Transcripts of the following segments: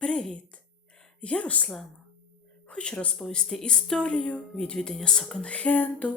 Привіт! Я Руслана. Хочу розповісти історію відвідання секонд-хенду,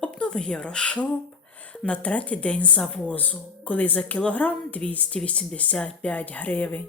обнови Єврошоп на третій день завозу, коли за кілограм 285 гривень.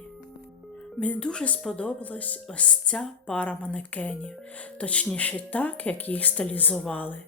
Мені дуже сподобалась ось ця пара манекенів, точніше так, як їх стилізували.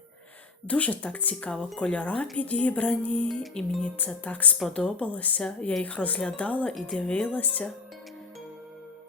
Дуже так цікаво кольора підібрані, і мені це так сподобалося. Я їх розглядала і дивилася.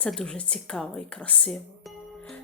Це дуже цікаво і красиво.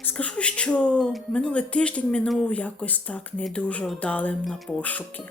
Скажу, що минулий тиждень минув якось так не дуже вдалим на пошуки.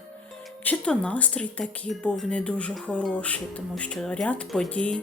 Чи то настрій такий був не дуже хороший, тому що ряд подій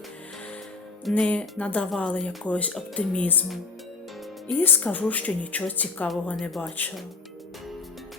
не надавали якогось оптимізму. І скажу, що нічого цікавого не бачила.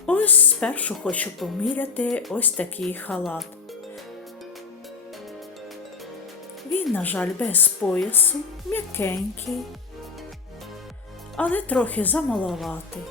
Ось спершу хочу поміряти ось такий халат. Він, на жаль, без поясу, м'якенький, але трохи замаловатий.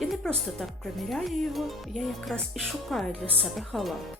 Я не просто так приміряю його, я якраз і шукаю для себе халат.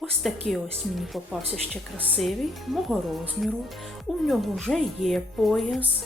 Ось такий ось мені попався ще красивий, мого розміру. У нього вже є пояс,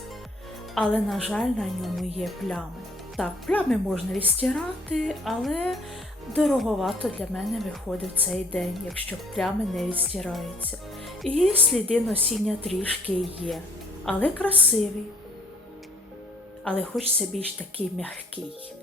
але, на жаль, на ньому є плями. Так, плями можна відстирати, але дороговато для мене виходив цей день, якщо плями не відстираються. І сліди носіння трішки є, але красивий. Але хочеться більш такий м'який.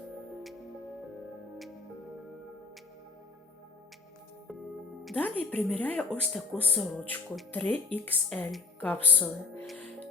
Далі приміряю ось таку сорочку 3XL капсули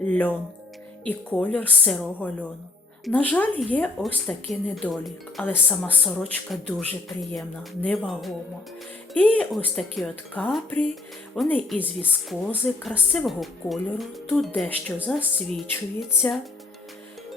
льон і колір сирого льону. На жаль, є ось такий недолік, але сама сорочка дуже приємна, невагома. І ось такі от капрі, вони із віскози, красивого кольору, тут дещо засвічується.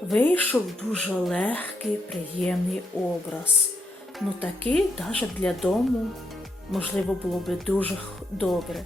Вийшов дуже легкий, приємний образ. Ну такий навіть для дому, можливо, було би дуже добре.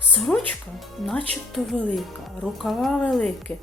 Сорочка начебто велика, рукава великі,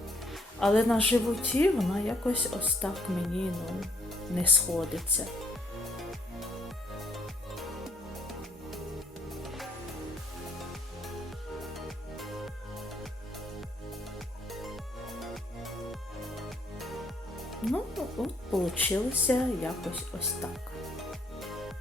але на животі вона якось ось так мені ну, не сходиться. Ну, от получилося якось ось так.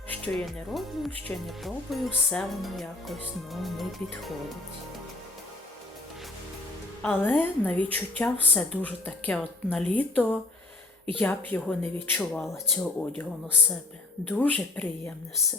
Що я не роблю, що не пробую, все воно якось ну, не підходить. Але на відчуття все дуже таке от на літо. Я б його не відчувала, цього одягу на себе. Дуже приємне все.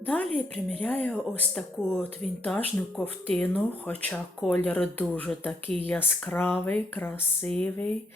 Далі приміряю ось таку от вінтажну ковтину, хоча колір дуже такий яскравий, красивий.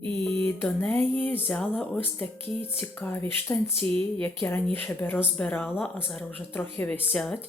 І до неї взяла ось такі цікаві штанці, які раніше би розбирала, а зараз вже трохи висять.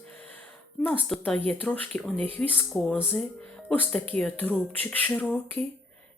У нас тут є трошки у них віскози, ось такий от рубчик широкий.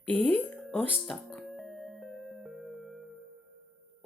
І ось так.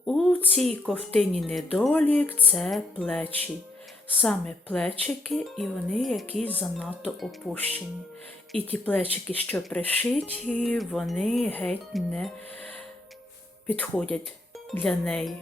У цій ковтині недолік це плечі. Саме плечики, і вони якісь занадто опущені. І ті плечики, що пришиті, вони геть не підходять для неї.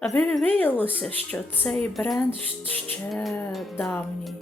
А ви- виявилося, що цей бренд ще давній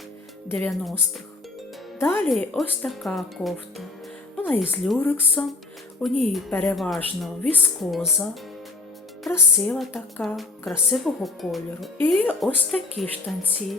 90-х. Далі ось така кофта. Вона із люрексом, у ній переважно віскоза, красива така, красивого кольору. І ось такі штанці.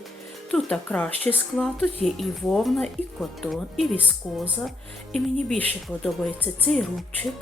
Тут так кращий склад, тут є і вовна, і котон, і віскоза. І мені більше подобається цей рубчик,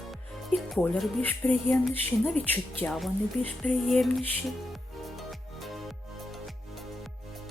і колір більш приємніший, на відчуття вони більш приємніші.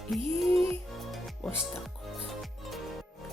І ось так от.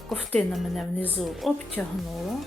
Ковтина мене внизу обтягнула.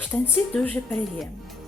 Штанці дуже приємні.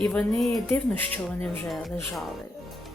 І вони дивно, що вони вже лежали.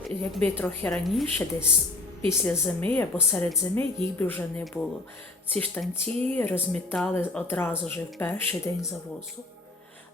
Якби трохи раніше, десь після зими або серед зими, їх би вже не було. Ці штанці розмітали одразу ж в перший день завозу.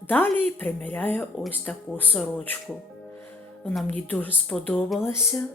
Далі приміряю ось таку сорочку. Вона мені дуже сподобалася.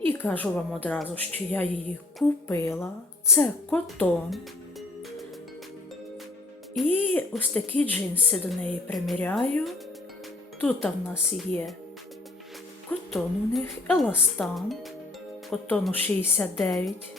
І кажу вам одразу, що я її купила. Це котон. І ось такі джинси до неї приміряю. Тут в нас є котон у них, еластан, котону 69,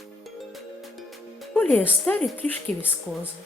поліестер і трішки віскози.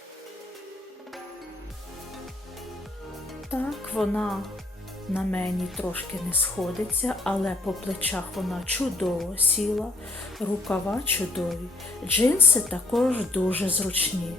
Так, вона на мені трошки не сходиться, але по плечах вона чудово сіла, рукава чудові. Джинси також дуже зручні.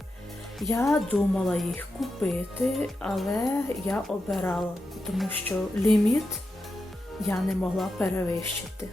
Я думала їх купити, але я обирала, тому що ліміт я не могла перевищити.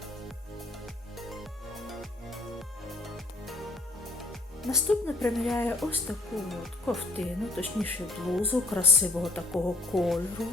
Наступне приміряє ось таку от ковтину, точніше блузу красивого такого кольору.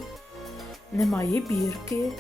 Немає бірки.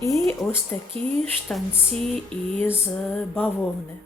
І ось такі штанці із бавовни.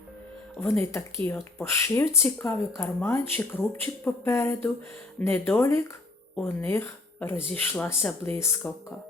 Вони такі от пошив цікаві, карманчик, рубчик попереду. Недолік у них розійшлася блискавка.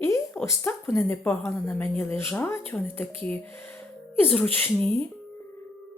І ось так вони непогано на мені лежать, вони такі і зручні.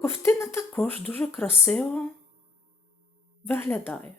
Ковтина також дуже красиво виглядає.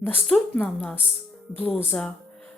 Наступна в нас блуза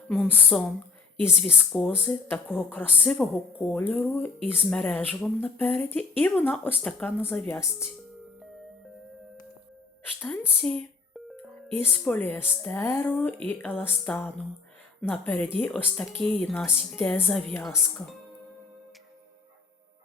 Мунсон із віскози такого красивого кольору із мережевом напереді, і вона ось така на зав'язці. Штанці із поліестеру і еластану. Напереді ось такий нас йде зав'язка.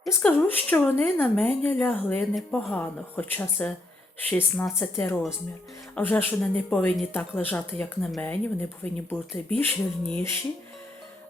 Я скажу, що вони на мене лягли непогано, хоча це 16 розмір. А вже ж вони не повинні так лежати, як на мені, вони повинні бути більш вільніші.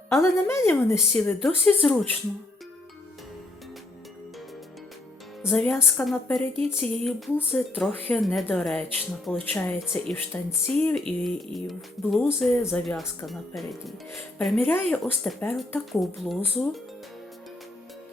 Але на мені вони сіли досить зручно. Зав'язка напереді цієї блузи трохи недоречна. Получається, і в штанців, і, і в блузи зав'язка напереді. Приміряю ось тепер таку блузу.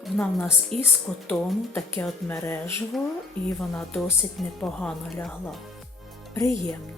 Вона в нас із котону, таке от мережево, і вона досить непогано лягла. Приємно.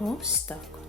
Ось так.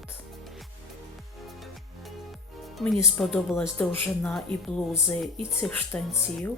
Мені сподобалась довжина і блузи, і цих штанців.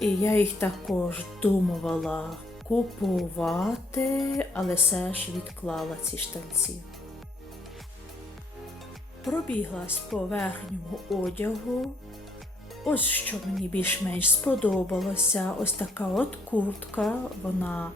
І я їх також думувала купувати, але все ж відклала ці штанці. Пробіглась по верхньому одягу. Ось що мені більш-менш сподобалося. Ось така от куртка, вона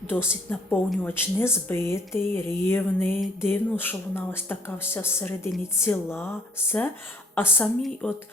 досить наповнювач не збитий, рівний. Дивно, що вона ось така вся всередині ціла, все. А самі от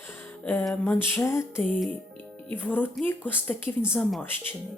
е, манжети і воротник ось такий він замащений.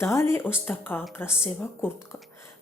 Далі ось така красива куртка.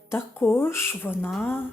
Також вона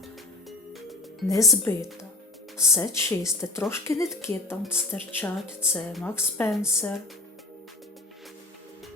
не збита. Все чисте, трошки нитки там стирчать, це Макс Спенсер.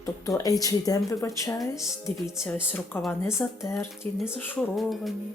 Тобто H&M, вибачаюсь, дивіться, ось рукава не затерті, не зашуровані.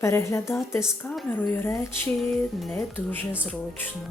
Переглядати з камерою речі не дуже зручно.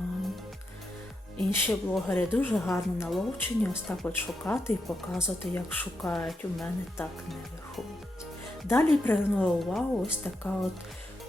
Інші блогери дуже гарно наловчені ось так от шукати і показувати, як шукають. У мене так не виходить. Далі привернула увагу ось така от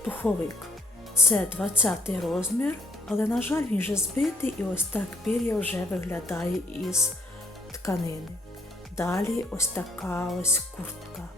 пуховик. Це 20 розмір, але, на жаль, він вже збитий і ось так пір'я вже виглядає із тканини. Далі ось така ось куртка.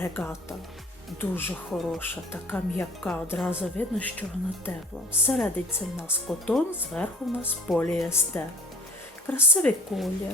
Регата. Дуже хороша, така м'яка, одразу видно, що вона тепла. Всередині це в нас котон, зверху в нас поліестер. Красивий колір.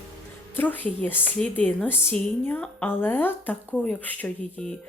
Трохи є сліди носіння, але тако, якщо її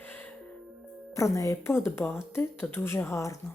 про неї подбати, то дуже гарно.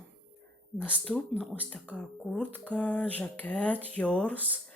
Наступна ось така куртка, жакет, йорс.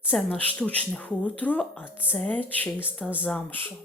Це на штучне хутро, а це чиста замша.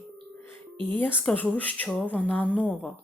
І я скажу, що вона нова.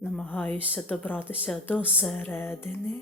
Намагаюся добратися до середини.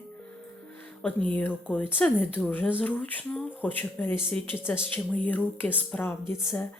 Однією рукою це не дуже зручно. Хочу пересвідчитися, що мої руки справді це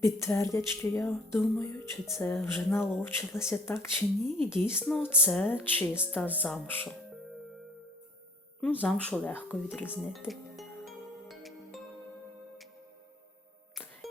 підтвердять, що я думаю, чи це вже наловчилося так чи ні. І дійсно це чиста замша. Ну, замшу легко відрізнити.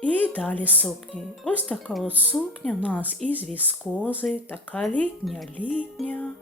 І далі сукні. Ось така от сукня у нас із віскози, така літня літня,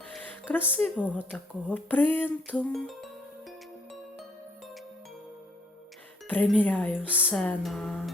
красивого такого принту. Приміряю все на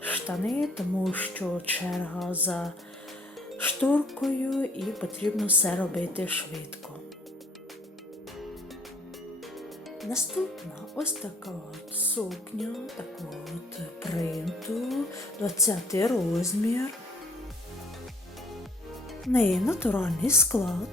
штани, тому що черга за шторкою і потрібно все робити швидко. Наступна ось така от сукня, такого от принту, 20 розмір. В неї натуральний склад.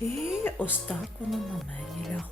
І ось так вона на мені лягла.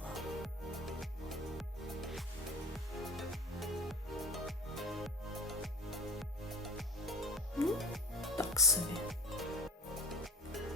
Так собі.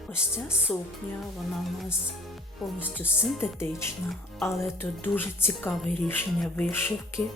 Ось ця сукня, вона у нас повністю синтетична, але тут дуже цікаве рішення вишивки.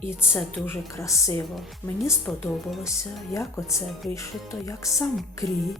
І це дуже красиво. Мені сподобалося, як оце вишито, як сам крій,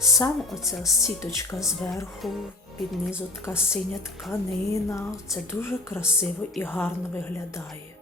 сам оця сіточка зверху, під низу така синя тканина. Це дуже красиво і гарно виглядає.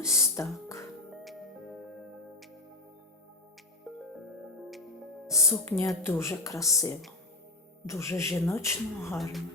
Ось так. Сукня дуже красива, дуже жіночно гарна.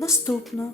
Наступна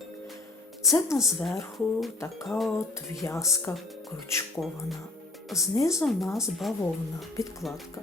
це на зверху така от в'язка крючкована. Знизу у нас бавовна підкладка.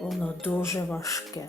Воно дуже важке.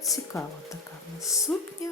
Цікава така в нас сукня.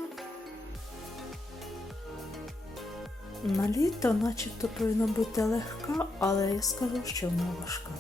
На літо начебто повинна бути легка, але я скажу, що вона важка.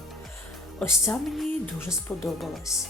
Ось ця мені дуже сподобалась.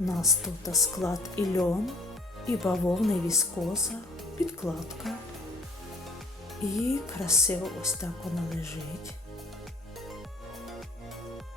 У нас тут склад і льон, і бавовна, і віскоза, підкладка. І красиво ось так вона лежить.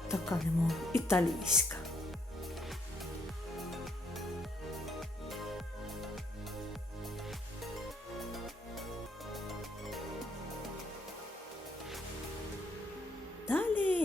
Така немов італійська.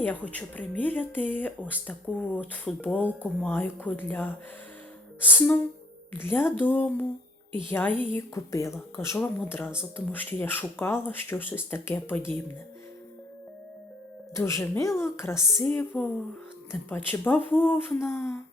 Я хочу приміряти ось таку от футболку, майку для сну, для дому. І я її купила, кажу вам одразу, тому що я шукала щось ось таке подібне. Дуже мило, красиво, тим паче бавовна.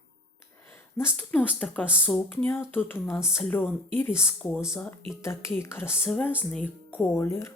Наступна ось така сукня. Тут у нас льон і віскоза, і такий красивезний колір.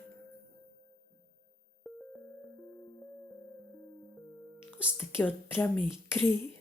Ось такий от прямий крій.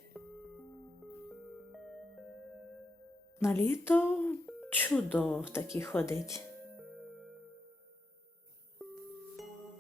На літо чудово в ходить.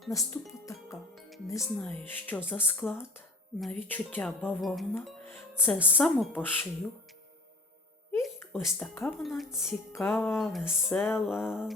Наступна така. Не знаю, що за склад, на відчуття бавовна. Це самопошив. І ось така вона цікава, весела,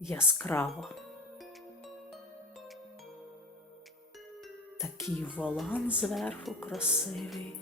яскрава. Такий волан зверху красивий.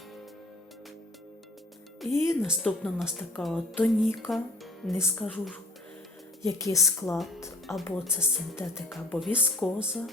І наступна у нас така тоніка, не скажу, який склад, або це синтетика, або віскоза.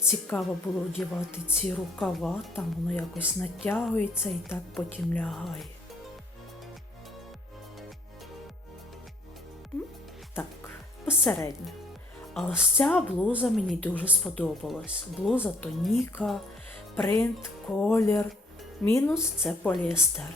Цікаво було вдівати ці рукава, там воно якось натягується і так потім лягає. Так, посередньо. А ось ця блуза мені дуже сподобалась. Блуза тоніка, принт, колір. Мінус це поліестер.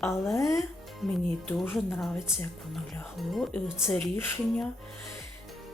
Але мені дуже подобається, як воно лягло. І це рішення,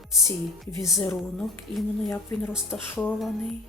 ці візерунок, іменно як він розташований.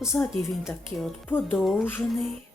Ззаді він такий от подовжений.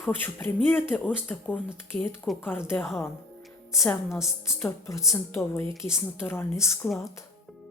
Хочу приміряти ось таку надкидку кардиган. Це в нас 100% якийсь натуральний склад,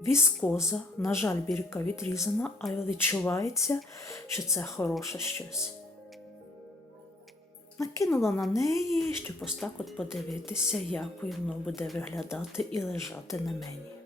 віскоза. На жаль, бірка відрізана, але відчувається, що це хороше щось. Накинула на неї, щоб ось так от подивитися, як воно буде виглядати і лежати на мені.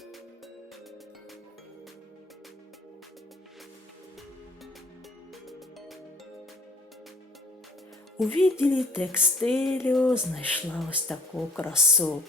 У відділі текстилю знайшла ось таку красу.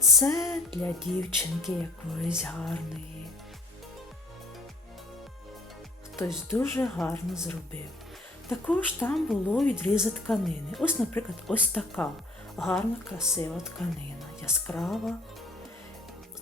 це для дівчинки якоїсь гарної. Хтось дуже гарно зробив. Також там було відрізи тканини. Ось, наприклад, ось така гарна, красива тканина, яскрава.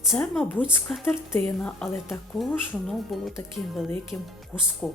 Це, мабуть, скатертина, але також воно було таким великим куском.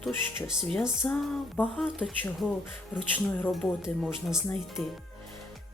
Хтось щось в'язав, багато чого ручної роботи можна знайти.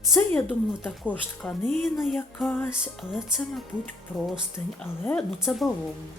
Це, я думала, також тканина якась, але це, мабуть, простень, але ну, це бавовна.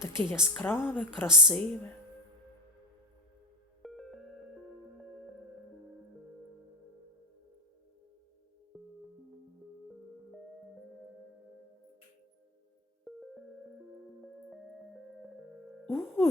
Таке яскраве, красиве.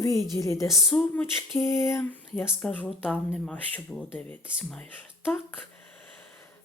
Відділі, де сумочки, я скажу, там нема що було дивитись майже. Так,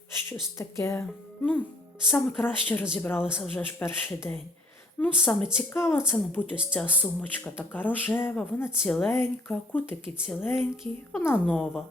щось таке. Ну, саме краще розібралася вже ж перший день. Ну, саме цікаве, це, мабуть, ось ця сумочка така рожева, вона ціленька, кутики ціленькі, вона нова.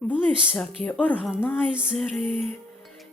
Були всякі органайзери,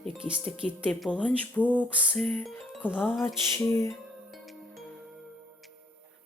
якісь такі типу ланчбокси, клатчі.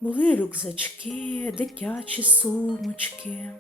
Були рюкзачки, дитячі сумочки.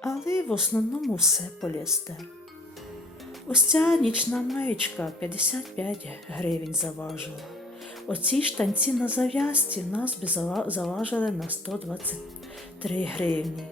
Але в основному все поліестер. Ось ця нічна маєчка 55 гривень заважила. Оці штанці на зав'язці нас би заважили на 123 гривні.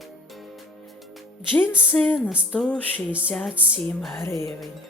Джинси на 167 гривень.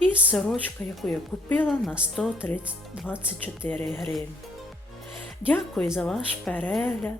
І сорочка, яку я купила на 124 гривні. Дякую за ваш перегляд,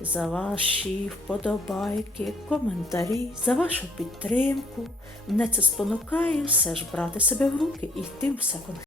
за ваші вподобайки, коментарі, за вашу підтримку. Мене це спонукає все ж брати себе в руки і йти в секонд